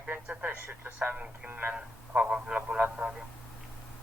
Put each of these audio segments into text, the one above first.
jedynce też się czasami Gimmen chowa w laboratorium.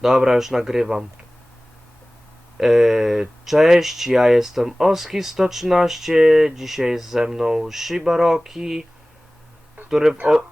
Dobra, już nagrywam. Yy, Cześć, ja jestem Oski113. Dzisiaj jest ze mną Shibaroki, który, w o,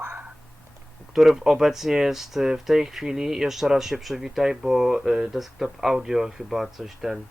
który w obecnie jest y, w tej chwili. Jeszcze raz się przywitaj, bo y, desktop audio chyba coś ten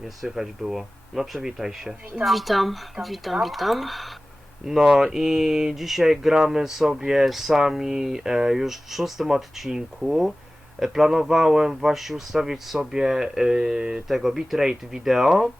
nie słychać było. No przywitaj się. Witam, witam, witam. No i dzisiaj gramy sobie sami e, już w szóstym odcinku. E, planowałem właśnie ustawić sobie e, tego bitrate wideo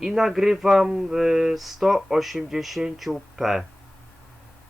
i nagrywam w 180p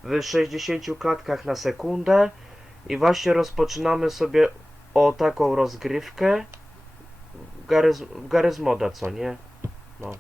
w 60 klatkach na sekundę i właśnie rozpoczynamy sobie o taką rozgrywkę w Garry's Moda, co nie? No.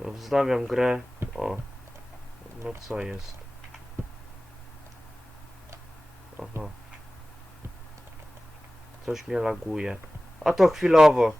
Wznawiam grę. O. No co jest? Coś mnie laguje. A to chwilowo.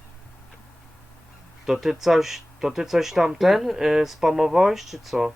To ty coś, to ty coś tamten y, spamowałeś, czy co?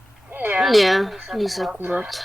Nie, nic akurat.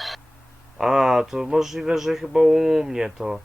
A, to możliwe, że chyba u mnie to.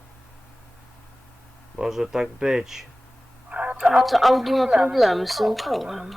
Może tak być. A to Audi ma problemy z tym kołem.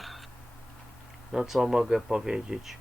No co mogę powiedzieć?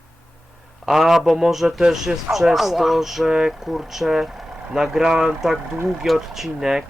A, bo może też jest Ała, przez ała. to, że kurczę, nagrałem tak długi odcinek.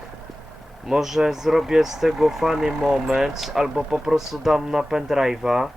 Może zrobię z tego fany moment, albo po prostu dam na pendrive'a.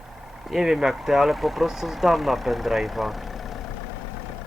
Nie wiem jak ty, ale po prostu zdam na pendrive'a.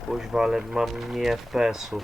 Kuźwa, ale mam mniej FPS-ów.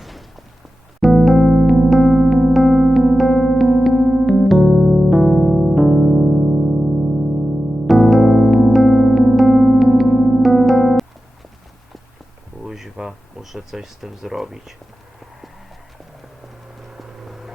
Kuźwa, muszę coś z tym zrobić.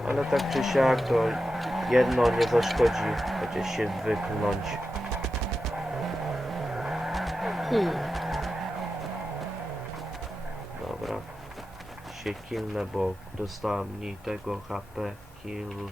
Ale tak czy siak to jedno nie zaszkodzi, chociaż się wyklnąć. Hmm. Dobra. Się killnę, bo dostałem mniej tego HP. Kill.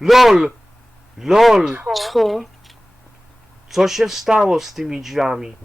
LOL! LOL! Co? Co się stało z tymi drzwiami?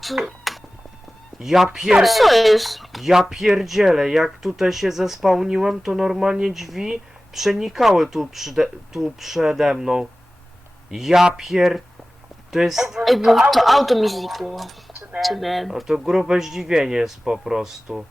Co, Ja pier... co jest? Ja pierdzielę, jak tutaj się zespałniłem, to normalnie drzwi przenikały tu, przyde, tu przede mną. Ja pier... To jest... Ej, bo to auto mi znikło. Co miałem? No to grube zdziwienie jest po prostu.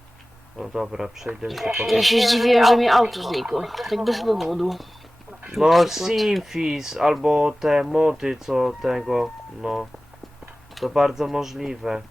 No dobra, przejdę się po Ja się zdziwiłem, że mi auto znikło. Tak bez powodu. No przykład. Simfis, albo te mody co tego, no. To bardzo możliwe.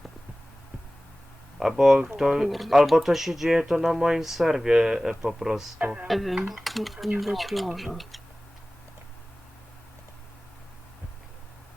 Albo to, albo to się dzieje to na moim serwie e, po prostu. Nie wiem, być może.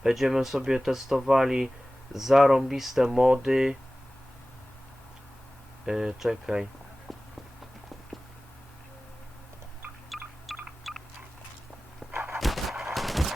Będziemy sobie testowali zarąbiste mody. Yy, czekaj.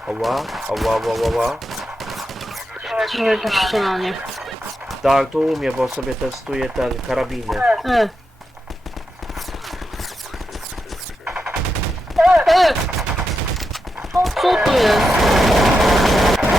Ała, ała, ała, ała. Trochę jakieś strzelanie. Tak, to umie, bo sobie testuję ten karabiny. E. E! Co to jest?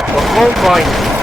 To kombajn!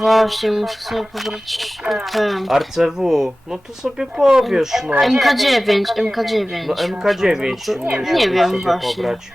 Właśnie, muszę sobie pobrać ten. RCW, no to sobie powiesz, no. MK9, MK9. No MK9 Nie, musisz nie wiem sobie właśnie. pobrać.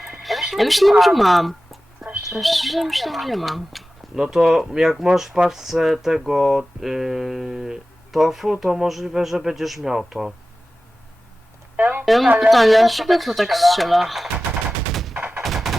Ja myślałem, że mam. Szczerze myślałem, że mam. No to jak masz w paczce tego yy, tofu, to możliwe, że będziesz miał to. Ja mam pytanie, dlaczego to tak strzela?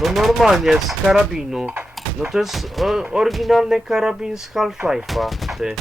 No normalnie, z karabinu. No to jest o, oryginalny karabin z Half-Life'a, ty.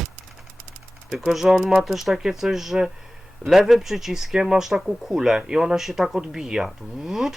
Tylko, że on ma też takie coś, że lewym przyciskiem masz taką kulę i ona się tak odbija. No,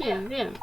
wiem, wiem.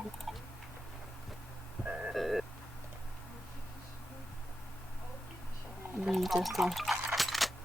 To.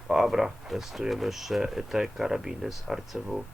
Dobra, testujemy jeszcze te karabiny z RCW.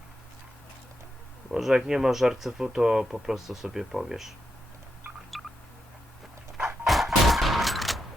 Może jak nie masz arcyfu, to po prostu sobie powiesz.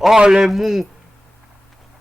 Ale mu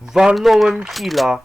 walnąłem killa.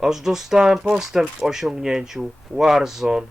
Aż dostałem postęp w osiągnięciu. Warzone.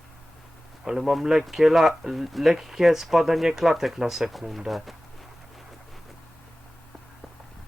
Ale mam lekkie, la lekkie spadanie klatek na sekundę.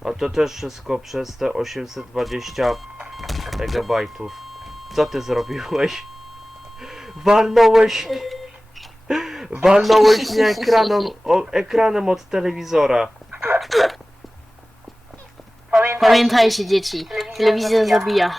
A to też wszystko przez te 820 megabajtów. Co ty zrobiłeś? Walnąłeś... Walnąłeś mnie ekranem, o, ekranem od telewizora. Pamiętajcie dzieci, telewizja zabija.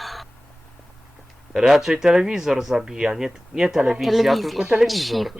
Raczej telewizor zabija, nie, nie telewizja, tylko telewizor.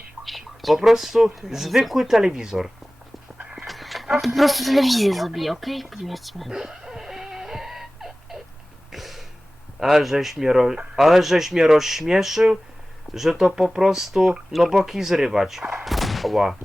Po prostu zwykły telewizor. Po prostu telewizję zabija, okej? Powiedzmy. Ale żeś mnie, ro... Ale żeś mnie rozśmieszył, że to po prostu no boki zrywać. Ła.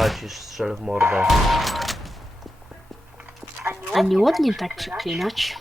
A ci strzel w mordę. A nie ładnie tak przeklinać.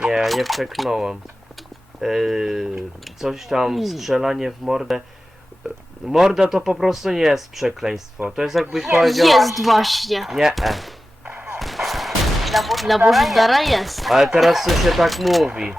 Nie, nie przeknąłem. Yy, coś tam, Hmm. strzelanie w mordę. Morda to po prostu nie jest przekleństwo. To jest jakbyś powiedział... Jest właśnie. Nie, e. Dla Bożydara jest. Ale teraz to się tak mówi.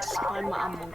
Spalma Among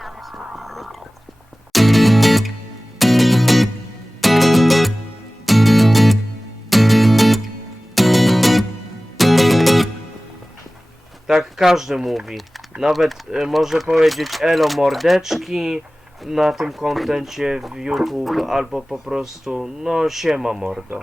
Tak każdy mówi. Nawet y, może powiedzieć elo mordeczki na tym kontencie w YouTube albo po prostu no siema mordo.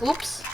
Ups.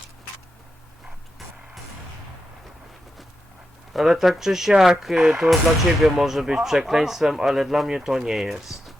Ale tak czy siak y, to dla ciebie może być przekleństwem, ale dla mnie to nie jest.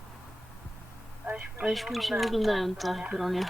Ale śmiesznie wyglądają te bronie.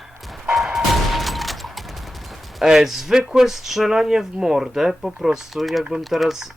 Ej, zwykłe strzelanie w mordę, po prostu jakbym teraz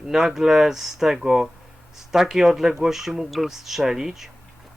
nagle z tego, z takiej odległości mógłbym strzelić.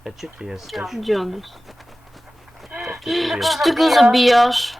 Ej, gdzie ty jesteś? Gdzie on jest? Ty. Czy ty go zabijasz?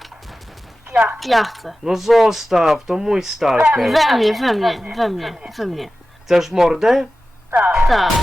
Ja. Ja chcę. No zostaw, to mój stalker. We mnie, we mnie, we mnie, we mnie. Chcesz mordę? Tak. Tak.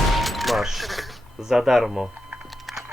Masz. Za darmo.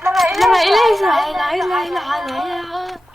Lej, lej, lej, lej, lej.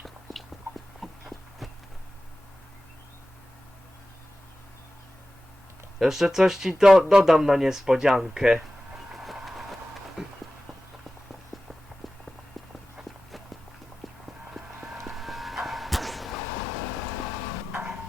Jeszcze coś ci do, dodam na niespodziankę.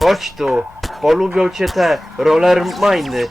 Chodź tu, polubią cię te roller miny.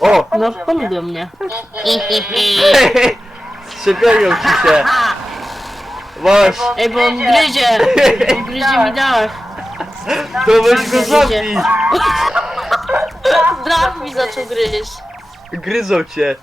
O, No, polubią mnie. sypiają ci się. Masz, Ej, bo on gryzie! On gryzie mi dach. to weź go zabij. Dach mi zaczął gryźć. Gryzą cię.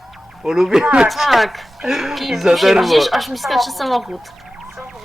Polubiły cię. Tak. Za darmo. Widzisz, aż mi skacze samochód.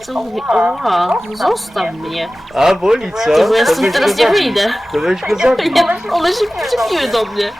Co mówi? Oła, no zostaw mnie. A, boli co? Bo ja To stąd weź go teraz nie zabij. wyjdę. To weź go zabij. Nie, one się przyczepiły do mnie.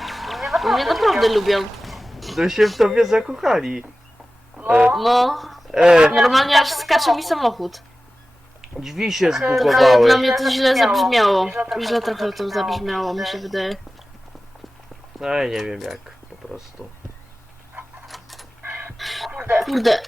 Mnie naprawdę lubią. To się w tobie zakochali. E, No, e, normalnie aż skacze mi samochód. drzwi się To, to zbugowały. dla mnie to źle zabrzmiało. Źle trochę to zabrzmiało, mi się wydaje. No ja nie wiem jak, po prostu. Kurde.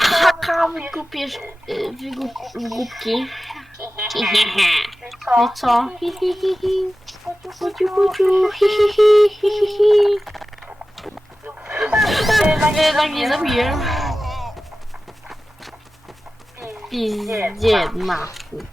Haka, wykupiesz, y, wygup, wygupki. No i co? Hi, hi, hi, hi. Puciu, puciu, hi, hi, hi, hi, hi, hi. Jednak nie zabiję. Pizdzie, nахуй.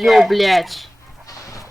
Jo, bleć.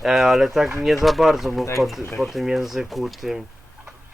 E, ale tak nie za bardzo mów po, ty- po tym języku tym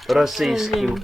rosyjskim.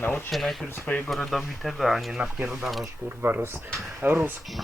Naucz się najpierw swojego rodowitego, a nie napierdalasz kurwa ros... ruski.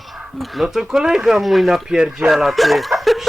No to kolega mój napierdziela, ty.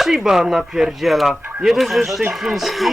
Shiba napierdziela. Nie dość, że jeszcze chiński.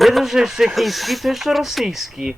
Nie dość, że jeszcze chiński, to jeszcze rosyjski.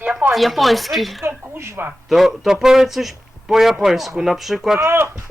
Japoński. Japoński. Weź to kuźwa! To, to powiedz coś po japońsku, na przykład,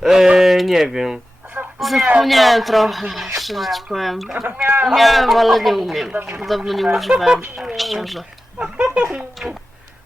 e, nie wiem, Zapomniałem trochę, szczerze ci powiem. Umiałem, ale nie umiem. Dawno nie używałem, szczerze.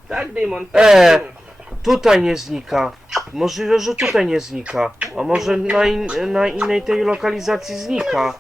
Tak, Demon. E, tutaj nie znika. Możliwe, że tutaj nie znika. A może na, in, na innej tej lokalizacji znika.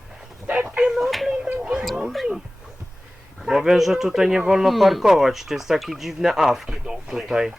Bo wiem, że tutaj nie wolno Hmm. parkować. To jest taki dziwny awk tutaj.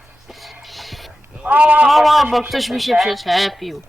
Ała, bo ktoś mi się przyczepił.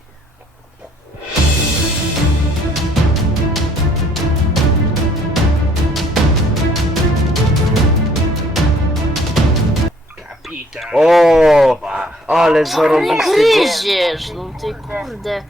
O, ale Nie zarąbisty. gryziesz, no ty kurde.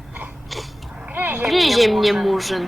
Gryzie mnie murzyn.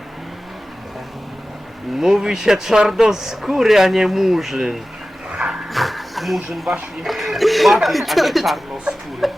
Mówi się czarnoskóry, a nie murzyn. Murzyn właśnie ładny, a nie czarnoskóry.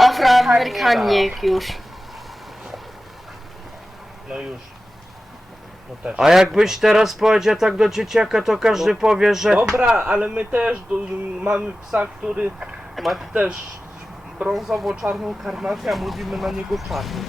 Afroamerykaniek już. No już. No też. A jakbyś teraz powiedział tak do dzieciaka, to każdy powie, że Dobra, ale my też du- mamy psa, który ma też brązowo-czarną karnację, a mówimy na niego czarny.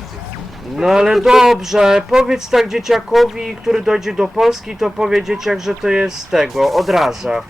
No ale dobrze, powiedz tak dzieciakowi, który dojdzie do Polski, to powie dzieciak, że to jest tego, odraza.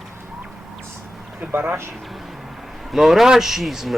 Chyba rasizm. No rasizm.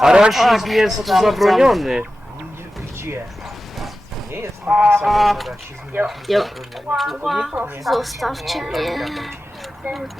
A rasizm jest zabroniony. Nie, Gdzie? Nie jest napisane, że rasizm jest zabroniony, tylko nie- nie- Zostawcie mnie.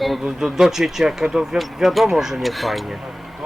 No do, do, do dzieciaka to wi wiadomo, że nie fajnie.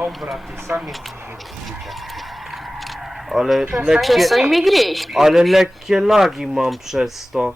Dobra, ty sam jesteś dzieciak. Ale lekkie, Przestań mnie gryźć. ale lekkie lagi mam przez to.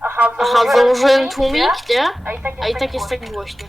Aha, Aha, założyłem tłumik, nie? A i tak A i tak jest tak głośno.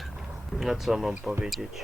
No co mam powiedzieć?